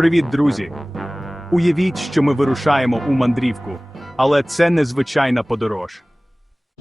Привіт, друзі! Уявіть, що ми вирушаємо у мандрівку, але це незвичайна подорож.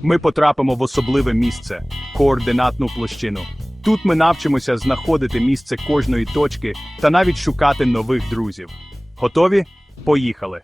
Ми потрапимо в особливе місце координатну площину. Тут ми навчимося знаходити місце кожної точки та навіть шукати нових друзів. Готові? Поїхали.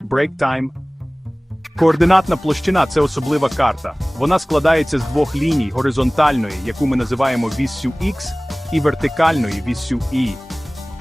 Break time. Координатна площина це особлива карта. Вона складається з двох ліній горизонтальної, яку ми називаємо віссю X, і вертикальної віссю Y.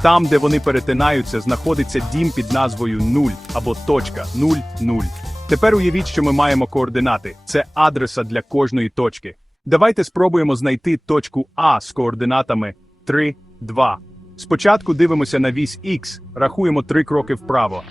Там, де вони перетинаються, знаходиться дім під назвою 0 або точка 0, 0. Тепер уявіть, що ми маємо координати. Це адреса для кожної точки. Давайте спробуємо знайти точку А з координатами 3, 2. Спочатку дивимося на вісь X, рахуємо 3 кроки вправо.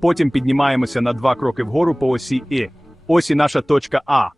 Потім піднімаємося на 2 кроки вгору по осі І. Ось і наша точка А.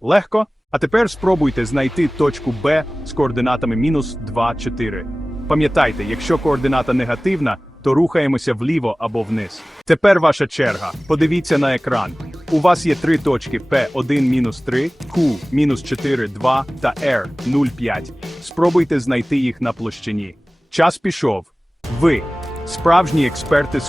Легко? А тепер спробуйте знайти точку Б з координатами мінус 2, 4. Пам'ятайте, якщо координата негативна, то рухаємося вліво або вниз. Тепер ваша черга. Подивіться на екран. У вас є три точки P1-3, Q мінус 4, 2 та R 0,5. Спробуйте знайти їх на площині. Час пішов. Ви справжні експерти з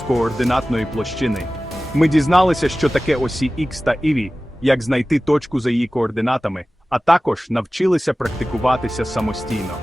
координатної площини. Ми дізналися, що таке осі X та Y, як знайти точку за її координатами, а також навчилися практикуватися самостійно.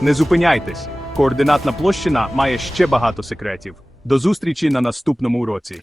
Не зупиняйтесь. Координатна площина має ще багато секретів. До зустрічі на наступному уроці.